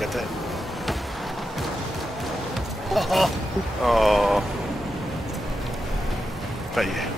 Get that. Oh. oh. But yeah,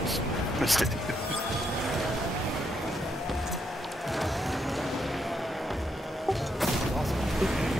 missed it. Awesome.